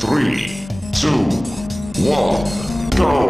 Three, two, one, go!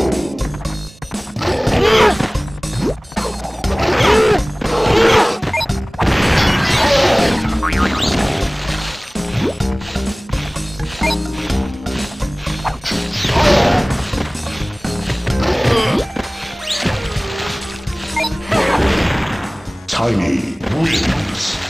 Tiny wins.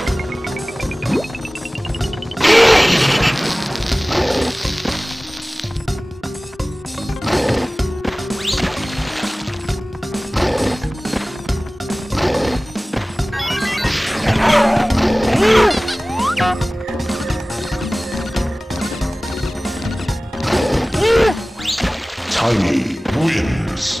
Tiny wins.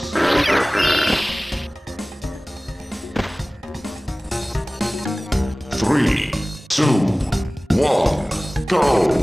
Three, two, one, go!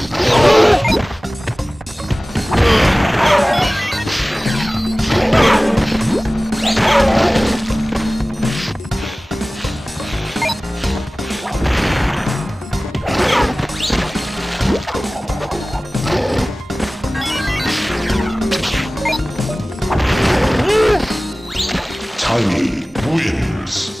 Tiny wins.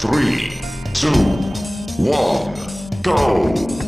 Three, two, one, go!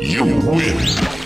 You win.